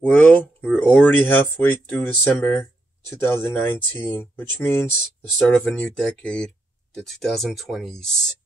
Well, we're already halfway through December 2019, which means the start of a new decade, the 2020s.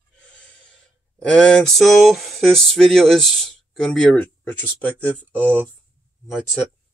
And so this video is going to be a re- retrospective of my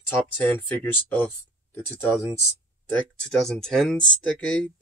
top 10 figures of the 2000s dec- 2010s decade.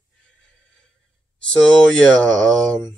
So yeah, um,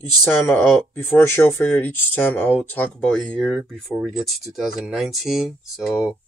each time I'll, before I show figure, each time I'll talk about a year before we get to 2019. So,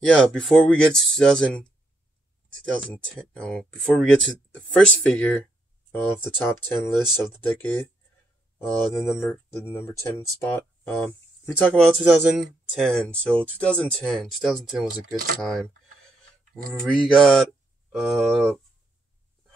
yeah, before we get to 2000, 2010, no, before we get to the first figure of the top 10 list of the decade, uh, the number, the number 10 spot, um, we talk about 2010. So 2010, 2010 was a good time. We got, uh,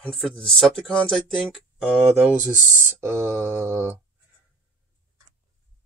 Hunt for the Decepticons, I think. Uh, that was his, uh,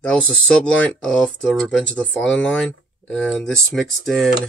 that was a subline of the Revenge of the Fallen line. And this mixed in,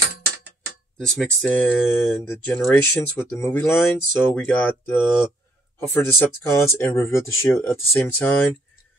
this mixed in the generations with the movie line. So we got the Hunt for Decepticons and Reveal the Shield at the same time.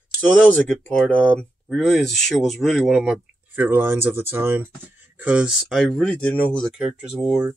So that was a good part. Um, Reveal the Shield was really one of my favorite lines of the time. Cause I really didn't know who the characters were.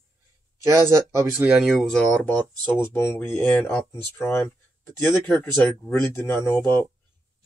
Jazz, obviously I knew it was an Autobot, so was Bumblebee and Optimus Prime. But the other characters I really did not know about.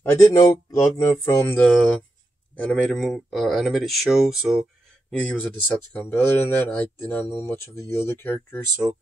I did know Lugnut from the animated movie, uh, animated show, so I knew he was a Decepticon. But other than that, I did not know much of the other characters. So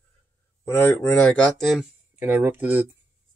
when I when I got them and I wrote the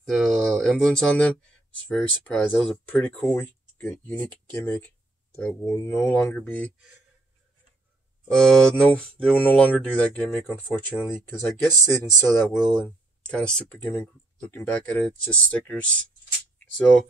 the emblems on them, I was very surprised. That was a pretty cool, unique gimmick that will no longer be. Uh, no, they will no longer do that gimmick, unfortunately, because I guess they didn't sell that well and kind of stupid gimmick looking back at it, it's just stickers. So,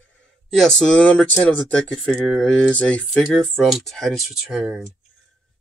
yeah, so the number 10 of the decade figure is a figure from Titan's Return.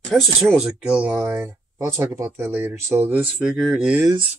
Titan's Return was a good line. I'll talk about that later. So this figure is,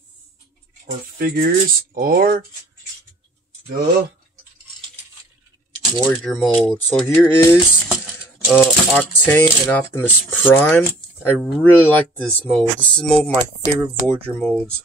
or figures are the Voyager mold. So here is uh, Octane and Optimus Prime. I really like this mold. This is one of my favorite Voyager molds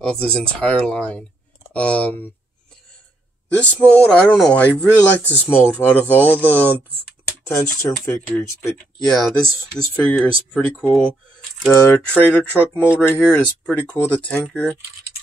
of this entire line. Um, this mold, I don't know. I really like this mold out of all the Titans Return figures. But yeah, this this figure is pretty cool. The trailer truck mold right here is pretty cool. The tanker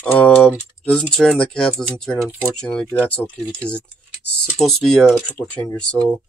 um doesn't turn. The cab doesn't turn. Unfortunately, but that's okay because it's supposed to be a triple changer. So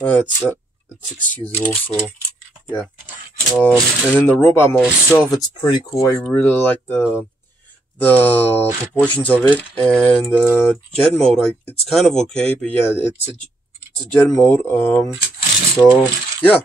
uh, it's uh, it's excusable. So yeah. Um, and then the robot mode itself, it's pretty cool. I really like the the proportions of it and the jet mode I, it's kind of okay but yeah it's a it's a jet mode um so yeah.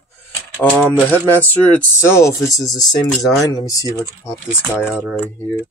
Um the headmaster itself this is the same design. Let me see if i can pop this guy out right here.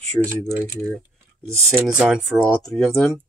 Jersey right here. It's the same design for all three of them.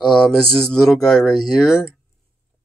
Um is this little guy right here.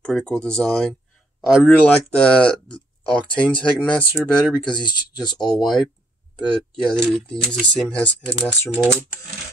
Pretty cool design. I really like that octane's headmaster better because he's just all white but yeah, they, they use the same headmaster mold,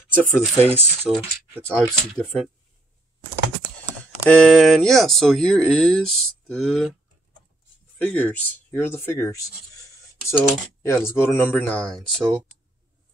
except for the face, so that's obviously different. And yeah, so here is the figures. Here are the figures. So yeah, let's go to number nine. So,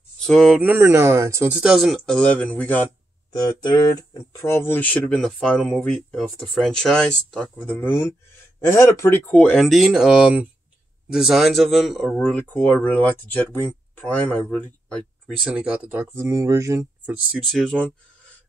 so number nine. So in 2011, we got the third and probably should have been the final movie of the franchise, Dark of the Moon. It had a pretty cool ending. Um, designs of them are really cool. I really like the Jetwing Prime. I really, I recently got the Dark of the Moon version for the Studio Series one.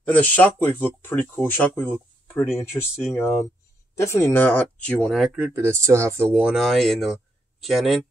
And the Shockwave looked pretty cool. Shockwave looked pretty interesting. Um, definitely not G1 accurate, but they still have the one eye in the cannon,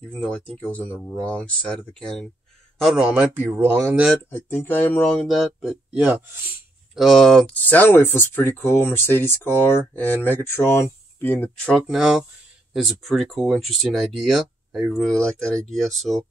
even though I think it was on the wrong side of the cannon. I don't know, I might be wrong on that. I think I am wrong on that, but yeah. Uh, Soundwave was pretty cool. Mercedes car and Megatron being the truck now is a pretty cool, interesting idea. I really like that idea. So,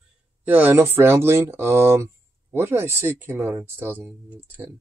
yeah, enough rambling. Um, what did I say came out in 2010?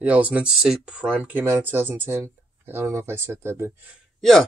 Yeah, I was meant to say Prime came out in 2010. I don't know if I said that, but yeah.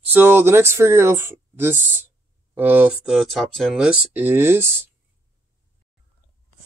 So the next figure of this of the top 10 list is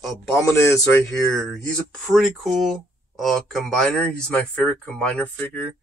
Abominus right here. He's a pretty cool uh combiner. He's my favorite combiner figure.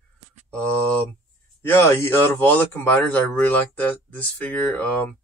Um yeah, he, out of all the combiners, I really like that this figure. Um,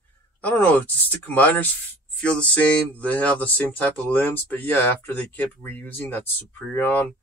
I don't know, just the combiners feel the same. They have the same type of limbs, but yeah, after they kept reusing that Superion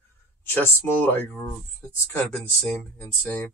chest mold, I it's kind of been the same and same.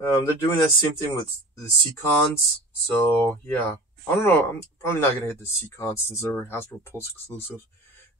Um, they're doing that same thing with the Seacons. So yeah, I don't know. I'm probably not gonna get the Seacons since they're Hasbro Pulse exclusive,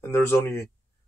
and there's only a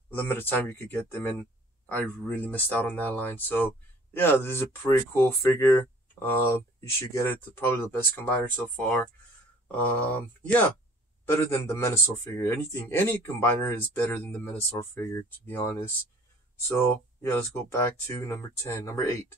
limited time you could get them, and I really missed out on that line. So yeah, this is a pretty cool figure. Uh, you should get it. It's probably the best combiner so far. Um, yeah, better than the Menasor figure. Anything, any combiner is better than the Menasor figure, to be honest. So yeah, let's go back to number 10, number 8.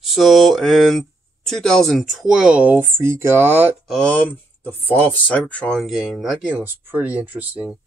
So in 2012, we got um the Fall of Cybertron game. That game was pretty interesting.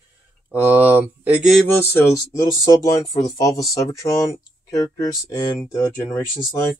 Um, it gave us a little subline for the of Cybertron characters in the Generations line.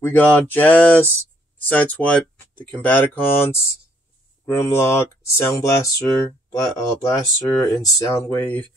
We got Jazz, Sideswipe, the Combaticons, Grimlock, Sound Blaster, Bla- uh, Blaster, and Soundwave.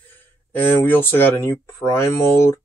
And we also got a new Prime mode.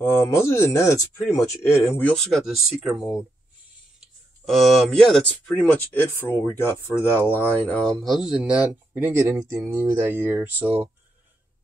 Um, other than that, that's pretty much it. And we also got the Seeker mode. Um, yeah, that's pretty much it for what we got for that line. Um, other than that, we didn't get anything new that year. So,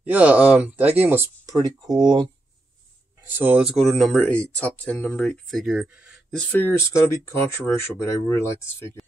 yeah, um, that game was pretty cool. So let's go to number eight, top 10, number eight figure. This figure is gonna be controversial, but I really like this figure.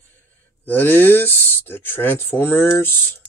That is the Transformers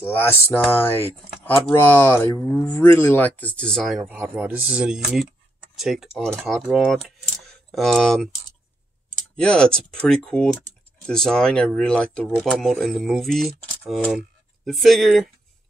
Last Knight Hot Rod. I really like this design of Hot Rod. This is a unique take on Hot Rod. Um, yeah, it's a pretty cool design. I really like the robot mode in the movie. Um, the figure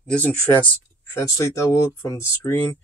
doesn't trans translate that well from the screen,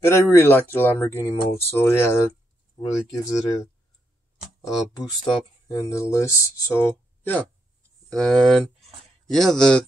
but I really like the Lamborghini mode. So yeah, that really gives it a, a boost up in the list. So yeah, and yeah, the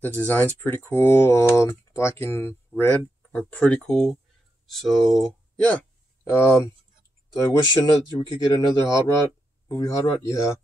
the design's pretty cool. Um, black and red are pretty cool. So yeah, um, I wish another we could get another Hot Rod movie. Hot Rod, yeah,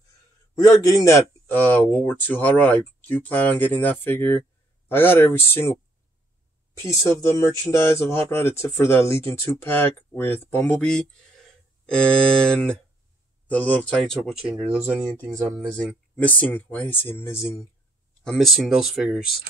we are getting that uh World War II Hot Rod. I do plan on getting that figure. I got every single piece of the merchandise of Hot Rod except for the Legion two pack with Bumblebee and the little tiny turbo changer. Those are the only things I'm missing. Missing. Why did I say missing? I'm missing those figures.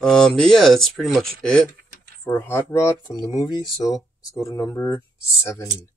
Um, yeah, that's pretty much it for Hot Rod from the movie. So let's go to number seven.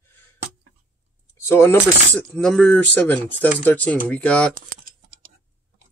So on number number seven, 2013, we got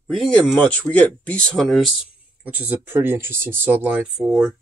we didn't get much. We get Beast Hunters, which is a pretty interesting subline for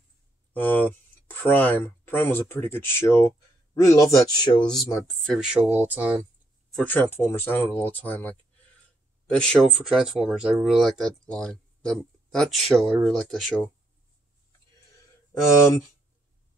uh Prime. Prime was a pretty good show. Really love that show. This is my favorite show of all time for Transformers. I don't know all time like Best show for Transformers. I really like that line. That that show. I really like that show. Um,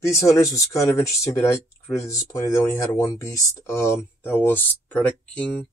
Beast Hunters was kind of interesting, but I really disappointed they only had one beast. Um, that was Predaking.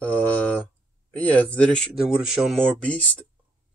Uh, but yeah, if they they would have shown more beast,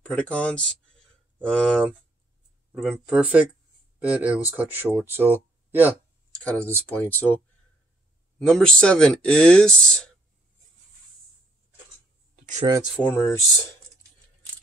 Predacons, um, would have been perfect. But it was cut short. So yeah, kind of disappointing. So number seven is the Transformers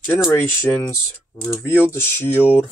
Generations revealed the shield.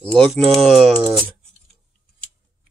Lugnut.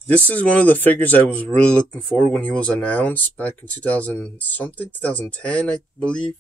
This is one of the figures I was really looking for when he was announced back in 2000 something, 2010, I believe.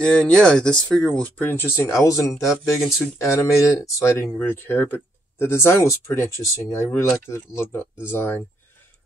And yeah, this figure was pretty interesting. I wasn't that big into animated, so I didn't really care, but the design was pretty interesting. I really liked the Lugnut design.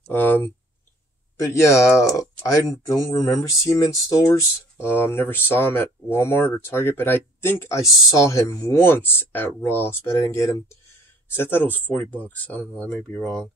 Um, but yeah, I don't remember seeing him in stores. Um, never saw him at Walmart or Target, but I think I saw him once at Ross, but I didn't get him. Cause I thought it was 40 bucks. I don't know, I may be wrong.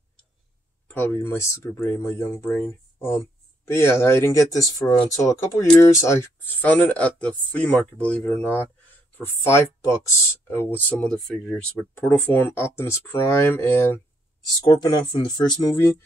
Probably my super brain, my young brain. Um, but yeah, I didn't get this for until a couple years. I found it at the flea market, believe it or not, for five bucks uh, with some other figures with Protoform, Optimus Prime, and Scorponok from the first movie.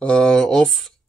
Uh, all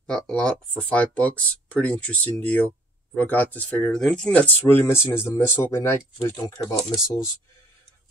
not a lot for five bucks. Pretty interesting deal. I got this figure. The only thing that's really missing is the missile, but I really don't care about missiles.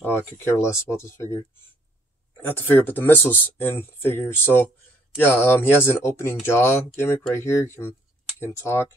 Uh, I could care less about this figure. Not the figure, but the missiles in figures. So, yeah, um, he has an opening jaw gimmick right here. He can, can talk.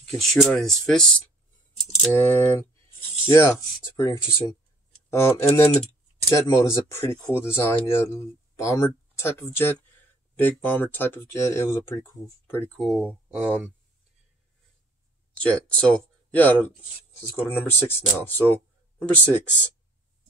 He can shoot out his fist. And, yeah, it's pretty interesting. Um, and then the jet mode is a pretty cool design. Yeah, bomber type of jet big bomber type of jet. It was a pretty cool, pretty cool um, jet. So yeah, let's go to number six now. So number six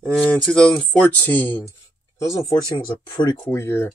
in 2014. 2014 was a pretty cool year.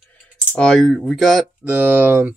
Uh, we got the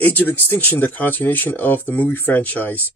Age of Extinction, the continuation of the movie franchise.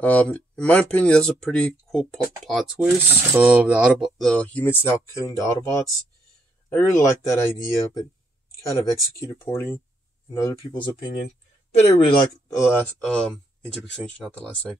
Um, in my opinion, that was a pretty cool plot twist of the Autobot, the humans now killing the Autobots. I really like that idea, but kind of executed poorly in other people's opinion. But I really like the last, um, Age of Extinction, not the last knight.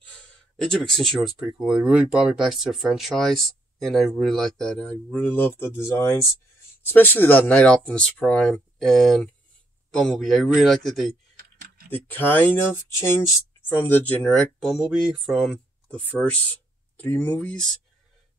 Age of Extinction was pretty cool. It really brought me back to the franchise, and I really like that. And I really love the designs, especially that Night Optimus Prime and Bumblebee. I really like that they, they kind of changed from the generic Bumblebee from the first three movies.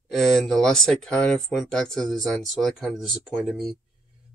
And the last knight kind of went back to the design, so that kind of disappointed me.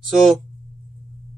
So,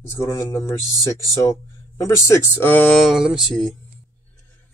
let's go to the number six. So, number six, uh, let me see.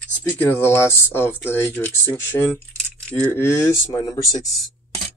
Speaking of the last of the Age of Extinction, here is my number six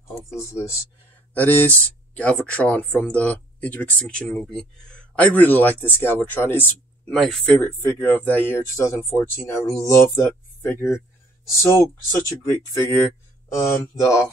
of this list. That is Galvatron from the Age of Extinction movie. I really like this Galvatron. It's my favorite figure of that year, 2014. I love that figure. So, such a great figure. Um, the,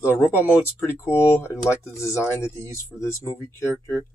the robot mode's pretty cool. I like the design that they used for this movie character.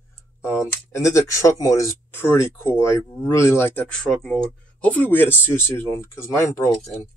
Um, and then the truck mode is pretty cool. I really like that truck mode. Hopefully we get a Series one because mine broke and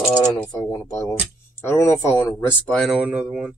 uh, I don't know if I want to buy one. I don't know if I want to risk buying another one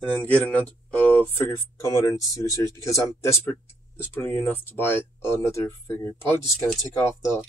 and then get another uh, figure come out in Series because I'm desperate desperately enough to buy another figure. Probably just gonna take off the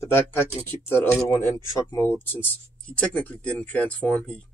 the backpack and keep that other one in truck mode since he technically didn't transform. He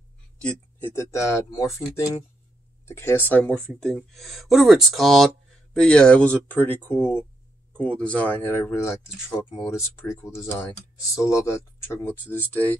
did he did that morphing thing, the KSI morphing thing, whatever it's called. But yeah, it was a pretty cool cool design, and I really like the truck mode. It's a pretty cool design. Still love that truck mode to this day,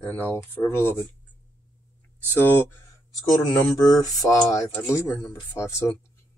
and I'll forever love it. So let's go to number five. I believe we're number five. So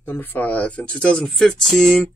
number five in 2015.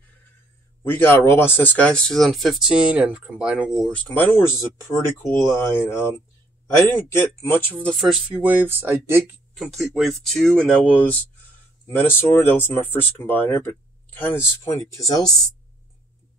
We got Robots in Disguise 2015 and Combiner Wars. Combiner Wars is a pretty cool line. Um, I didn't get much of the first few waves. I did complete wave two, and that was Menasor. That was my first combiner, but kind of disappointed because that was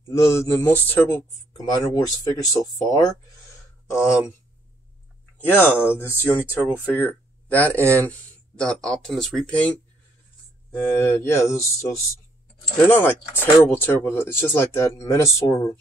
the, the most terrible Combiner Wars figure so far. Um, yeah, this is the only terrible figure. That and that Optimus repaint. Uh, yeah, those, those, they're not like terrible, terrible. It's just like that Menasor,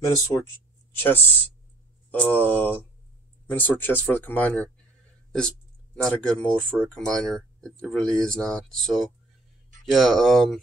Menasor chess, uh, Menasor chess for the combiner is not a good mode for a combiner. It, it really is not. So, yeah, um,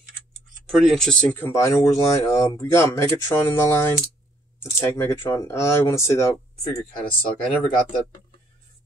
pretty interesting Combiner Wars line. Um, we got Megatron in the line, the tank Megatron. I want to say that figure kind of sucked. I never got that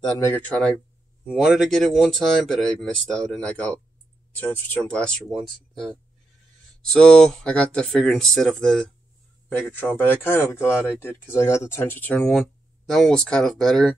that Megatron. I wanted to get it one time, but I missed out, and I got Titans Return Blaster once. Uh, so I got the figure instead of the Megatron, but I kind of glad I did because I got the Time to Turn one. That one was kind of better,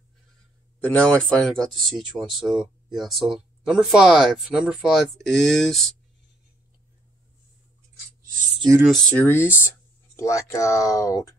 but now I finally got the Siege one. So yeah, so number five. Number five is Studio Series Blackout.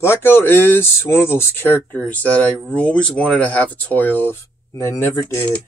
Blackout is one of those characters that I always wanted to have a toy of, and I never did.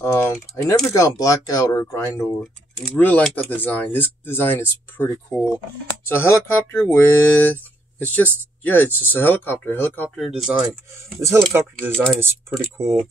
Um, I never got Blackout or Grindor. I really like that design. This design is pretty cool. It's a helicopter with, it's just, yeah, it's just a helicopter, helicopter design. This helicopter design is pretty cool.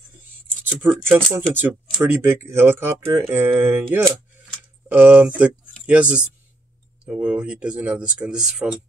It transforms into a pretty big helicopter, and yeah, um, the he has this. Oh, well, he doesn't have this gun. This is from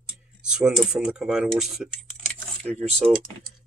Swindle from the Combiner Wars figure. So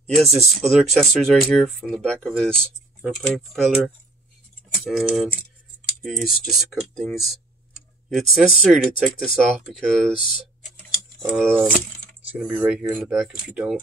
he has his other accessories right here from the back of his airplane propeller, and he's just a couple things. It's necessary to take this off because um, it's gonna be right here in the back if you don't.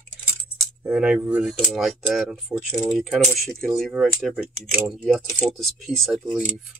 And I really don't like that, unfortunately. you Kind of wish you could leave it right there, but you don't. You have to hold this piece, I believe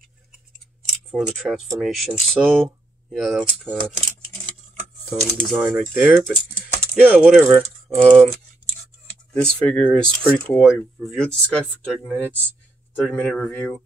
for the transformation. So, yeah, that was kind of dumb design right there. But, yeah, whatever. Um, this figure is pretty cool. I reviewed this guy for 30 minutes. 30 minute review.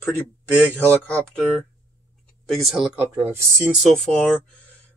Pretty big helicopter. Biggest helicopter I've seen so far.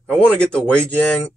I want to get the Wei Jiang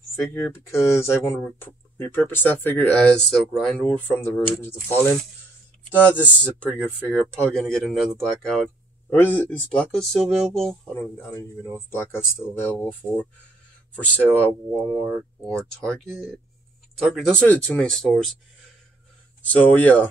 figure because I want to re repurpose that figure as the Grindor from the Revenge of the Fallen. If this is a pretty good figure. Probably going to get another Blackout. Or is, is Blackout still available? I don't I don't even know if Blackout's still available for for sale at Walmart or Target. Target. Those are the two main stores. So yeah.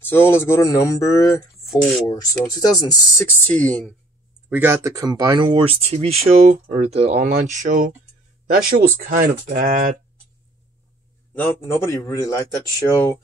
So let's go to number four. So in 2016, we got the Combiner Wars TV show or the online show. That show was kind of bad. No, nobody really liked that show.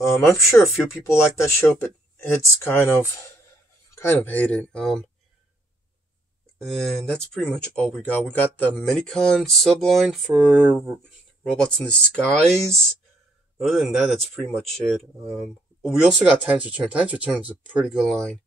Um, I'm sure a few people like that show, but it's kind of, kind of hate it. Um, and that's pretty much all we got. We got the Minicon subline for Robots in Disguise. Other than that, that's pretty much it. Um, we also got Titans Return. Titans Return was a pretty good line.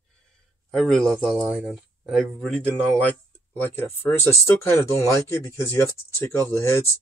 I really love that line, and, and I really did not like like it at first. I still kind of don't like it because you have to take off the heads.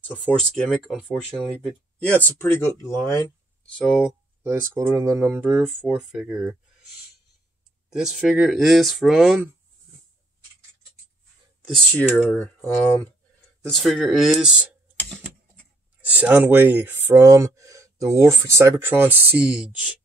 It's a forced gimmick, unfortunately. But yeah, it's a pretty good line. So let's go to the number four figure. This figure is from this year. Um, this figure is Soundwave from the War for Cybertron Siege.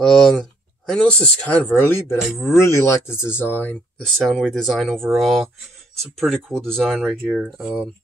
Um, I know this is kind of early, but I really like this design, the Soundwave design overall. It's a pretty cool design right here. Um,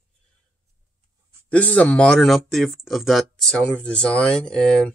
this is a modern update of, of that Soundwave design, and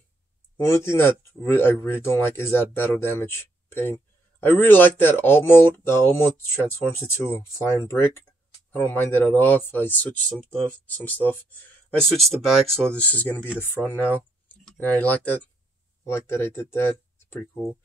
one thing that re- I really don't like is that battle damage pain. I really like that alt mode. The alt mode transforms into flying brick. I don't mind that at all. If I switch some stuff, some stuff. I switched the back, so this is gonna be the front now, and I like that. I like that I did that pretty cool.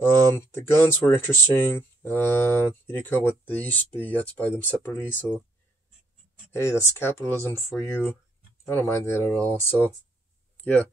Um, the guns were interesting. Uh, you didn't come with these, but you had to buy them separately. So, hey, that's capitalism for you. I don't mind that at all. So, yeah.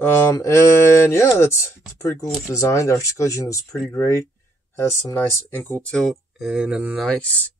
Um, and yeah, that's, a pretty cool design. The articulation was pretty great. Has some nice ankle tilt and a nice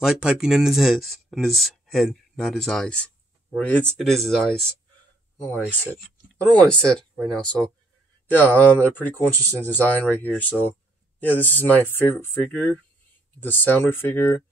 light piping in his head, in his head, not his eyes. Or it's, it is his eyes. I don't know what I said. I don't know what I said right now. So, yeah, um, a pretty cool, interesting design right here. So, yeah, this is my favorite figure, the Soundwave figure,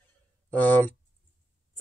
um,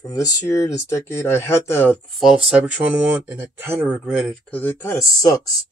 from this year, this decade. I had the Fall of Cybertron one, and I kind of regret it because it kind of sucks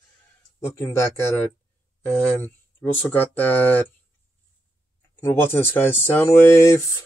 looking back at it. And we also got that Robots in Disguise Soundwave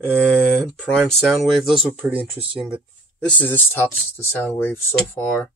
and Prime Soundwave. Those were pretty interesting, but this is this tops the Soundwave so far.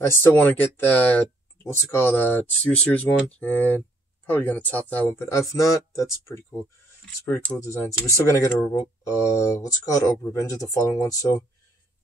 I still want to get that what's it called, uh, Studio Series one, and probably gonna top that one. But if not, that's pretty cool. It's pretty cool design. So we're still gonna get a uh, what's it called, a Revenge of the Fallen one. So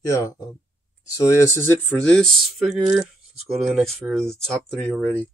yeah, um, so this is it for this figure. Let's go to the next figure, the top three already.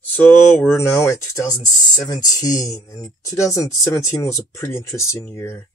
So we're now at 2017, and 2017 was a pretty interesting year.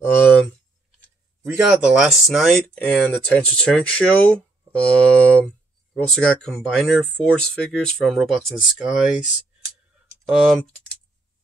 Um, we got the last knight and the Titans Return show. Um, we also got Combiner Force figures from Robots in Disguise. Um,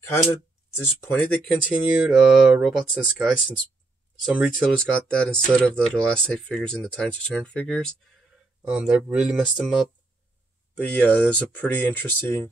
kind of disappointed they continued uh, Robots in Sky since some retailers got that instead of the, the last eight figures in the Titans Return figures. Um, that really messed them up. But yeah, there's a pretty interesting,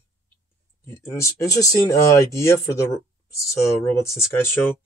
interesting uh, idea for the so Robots in Sky show.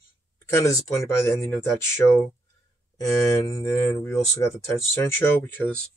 Kind of disappointed by the ending of that show. And then we also got the Titans Return show because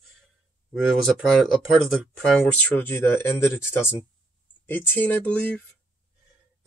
it was a, part, a part of the Prime Wars trilogy that ended in 2018, I believe.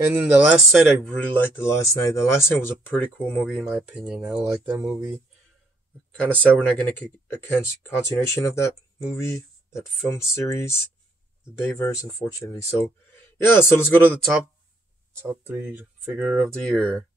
And then the last knight, I really liked the last knight. The last knight was a pretty cool movie, in my opinion. I like that movie. Kind of sad we're not going to get a continuation of that movie, that film series, the Bayverse, unfortunately. So, yeah, so let's go to the top, top three figure of the year,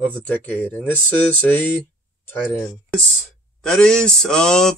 of the decade. And this is a Titan. This, that is, uh,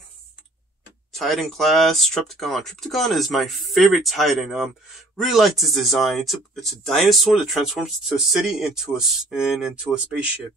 Titan class, Trypticon. Trypticon is my favorite Titan. Um, really like his design. It's a, it's a dinosaur that transforms to a city into a, and into a spaceship.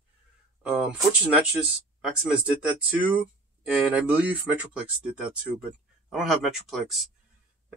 Um, Fortune's Matches, Maximus did that too. And I believe Metroplex did that too, but I don't have Metroplex.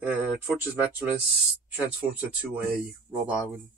And Maximus transforms into a robot. And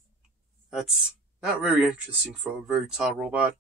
that's not very interesting for a very tall robot.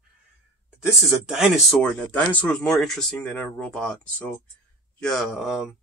But this is a dinosaur, and a dinosaur is more interesting than a robot. So, yeah, um,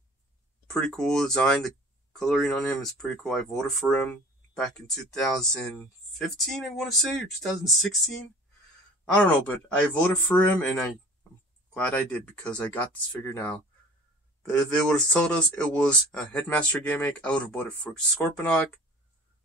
pretty cool design. The coloring on him is pretty cool. I voted for him back in 2015, I want to say, or 2016. I don't know, but I voted for him, and I'm glad I did because I got this figure now. But if they would have told us it was a Headmaster gimmick, I would have voted for Scorponok.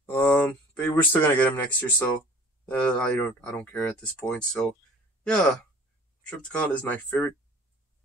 Um, but we're still gonna get him next year, so uh, I don't I don't care at this point. So, yeah, Trypticon is my favorite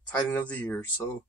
Titan of the year. So,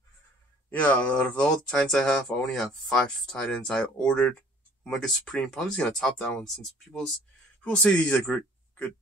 yeah, out of all the Titans I have, I only have five Titans. I ordered Omega Supreme. Probably gonna top that one since people's people say these are great, good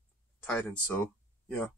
Titans. So yeah.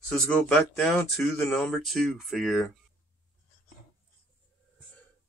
So let's go back down to the number two figure.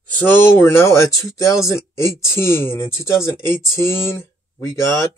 So we're now at 2018. In 2018, we got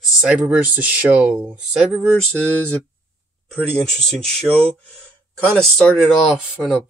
Cyberverse the show. Cyberverse is a pretty interesting show. Kind of started off in a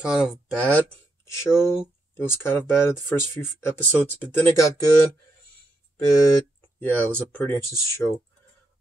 kind of bad show. It was kind of bad at the first few episodes, but then it got good. But yeah, it was a pretty interesting show.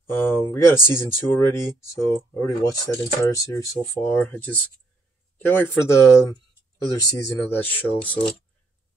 Um, we got a season two already, so I already watched that entire series so far. I just can't wait for the other season of that show. So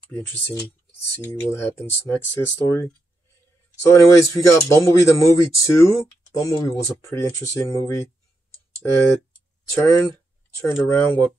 be interesting to see what happens next to the story. So, anyways, we got Bumblebee the movie two. Bumblebee was a pretty interesting movie. It turned turned around what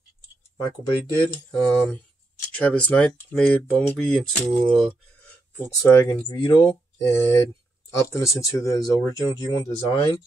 Michael Bay did. Um, Travis Knight made Bumblebee into a Volkswagen Beetle and Optimus into the original G1 design,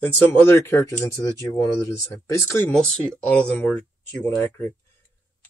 and some other characters into the G1 other design. Basically, mostly all of them were G1 accurate.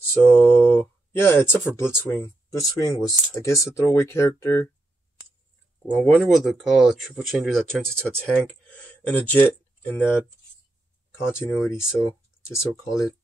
So yeah, except for Blitzwing. Blitzwing was, I guess, a throwaway character. Well, I wonder what they call a triple changer that turns into a tank and a jet in that continuity. So just so call it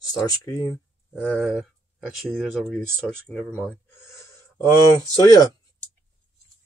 Starscream. Uh, actually, there's already Starscream. Never mind. Um. So yeah,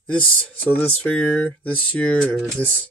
this so this figure this year or this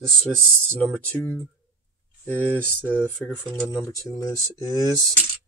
this list is number two is the figure from the number two list is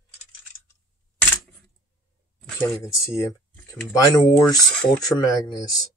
you can't even see him. Combiner Wars Ultra Magnus.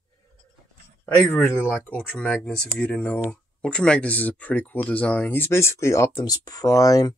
I really like Ultra Magnus if you didn't know. Ultra Magnus is a pretty cool design. He's basically Optimus Prime,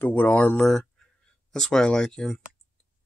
but with armor. That's why I like him.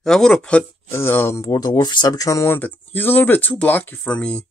I would have put um, the War for Cybertron one, but he's a little bit too blocky for me.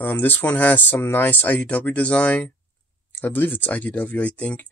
Um, this one has some nice IDW design. I believe it's IDW, I think.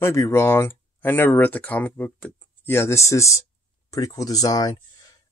Might be wrong. I never read the comic book, but yeah, this is pretty cool design.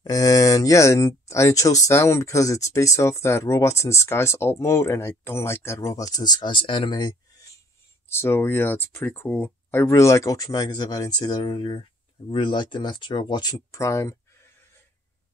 And yeah, and I chose that one because it's based off that Robots in Disguise alt mode, and I don't like that Robots in Disguise anime. So yeah, it's pretty cool. I really like Ultra Magnus if I didn't say that earlier. I really liked him after watching Prime.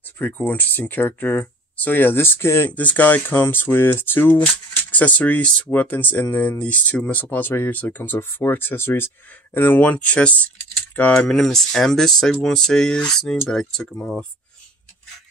It's a pretty cool, interesting character. So yeah, this guy, this guy comes with two accessories, two weapons, and then these two missile pods right here. So it comes with four accessories, and then one chest guy. Minimus Ambus. I won't say his name, but I took him off.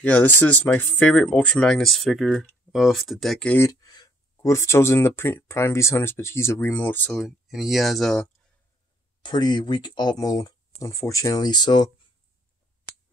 Yeah, this is my favorite Ultra Magnus figure of the decade. Would have chosen the Prime Beast Hunters, but he's a remote, so and he has a pretty weak alt mode, unfortunately. So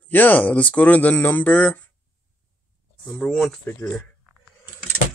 yeah, let's go to the number number one figure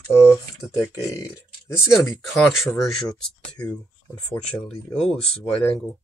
of the decade. This is gonna be controversial too, unfortunately. Oh, this is wide angle.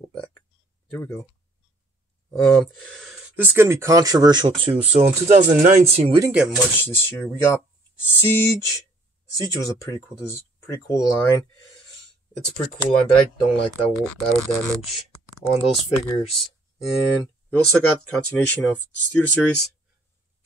Go back. Here we go. Um, this is to be controversial too. So in 2019, we didn't get much this year. We got Siege. Siege was a pretty cool, this pretty cool line. It's a pretty cool line, but I don't like that battle damage on those figures. And we also got continuation of Studio Series.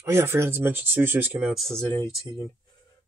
Oh yeah, I forgot to mention Studio Series came out in 2018.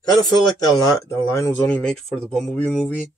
Kind of felt like that line, that line was only made for the Bumblebee movie,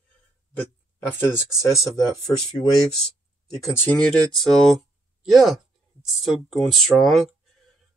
but after the success of that first few waves, they continued it. So yeah, it's still going strong.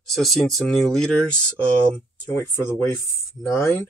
Still seeing some new leaders. Um, can't wait for the wave nine,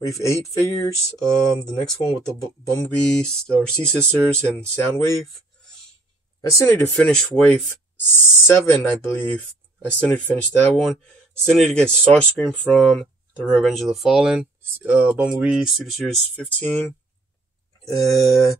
wave eight figures. Um, the next one with the B- Bumblebees, or Sea Sisters, and Soundwave. I still need to finish wave seven, I believe. I still need to finish that one. Still need to get Starscream from the Revenge of the Fallen. Uh, Bumblebee Studio Series 15. Uh,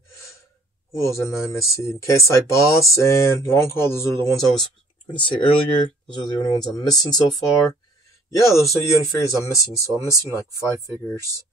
who else am I missing? KSI Boss and Long Haul. Those are the ones I was going to say earlier. Those are the only ones I'm missing so far. Yeah, those are the only figures I'm missing. So I'm missing like five figures,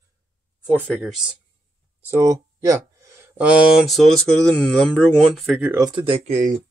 four figures. So yeah. Um. So let's go to the number one figure of the decade.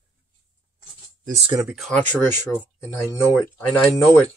This is gonna be controversial, and I know it. And I know it.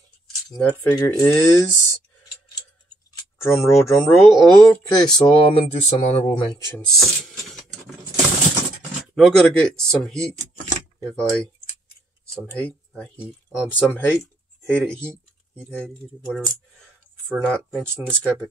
And that figure is. Drum roll, drum roll. Okay, so I'm gonna do some honorable mentions. Not gonna get some heat if I some hate, not heat. Um, some hate, hated heat, heat, whatever, for not mentioning this guy. But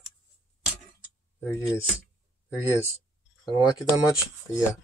there he is. There he is. I don't like it that much, but yeah,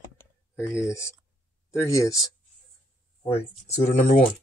There he is. There he is. Wait, let's go to number one.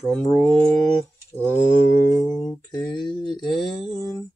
Drum roll. Okay, and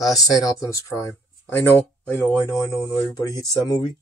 last knight Optimus Prime. I know, I know, I know, I know, I know. Everybody hates that movie,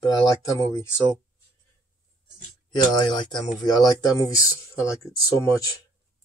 but I like that movie. So, yeah, I like that movie. I like that movie. I like it so much.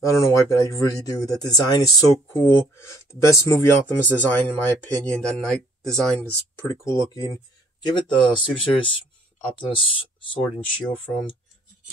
I don't know why, but I really do. The design is so cool. The best movie Optimus design, in my opinion. That knight design is pretty cool looking. Give it the Studio Series Optimus Sword and Shield from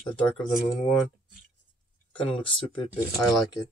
the Dark of the Moon one. Kind of looks stupid, but I like it.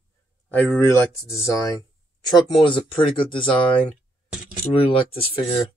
I really like the design. Truck mode is a pretty good design. Really like this figure.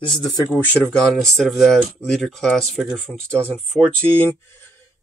This is the figure we should have gotten instead of that leader class figure from 2014.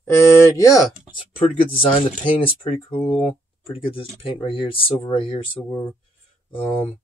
And yeah, it's a pretty good design. The paint is pretty cool. Pretty good this paint right here. It's silver right here. Silver. Um,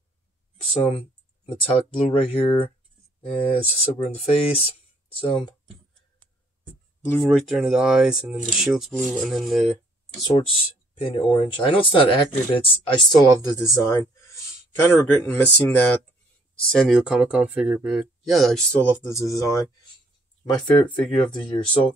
some metallic blue right here. And it's silver in the face. Some blue right there in the eyes. And then the shield's blue. And then the sword's painted orange. I know it's not accurate, but it's, I still love the design. Kind of regretting missing that San Diego Comic Con figure, but yeah, I still love the design. My favorite figure of the year. So,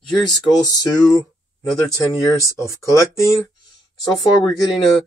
years goes to another 10 years of collecting. So far, we're getting a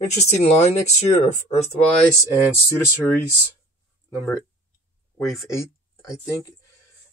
interesting line next year of Earthrise and Studio Series number Wave 8, I think.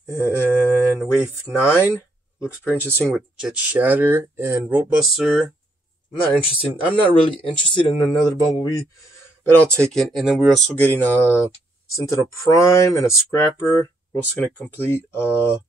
And Wave 9 looks pretty interesting with Jet Shatter and Roadbuster. I'm not interested. I'm not really interested in another Bumblebee, but I'll take it. And then we're also getting a Sentinel Prime and a Scrapper. We're also gonna complete uh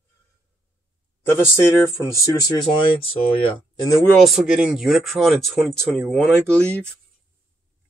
Devastator from the Studio Series line. So yeah. And then we're also getting Unicron in 2021, I believe.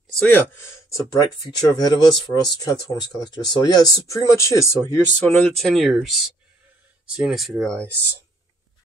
So yeah, it's a bright future ahead of us for us Transformers collectors. So yeah, this is pretty much it. So here's to another 10 years. See you next year, guys.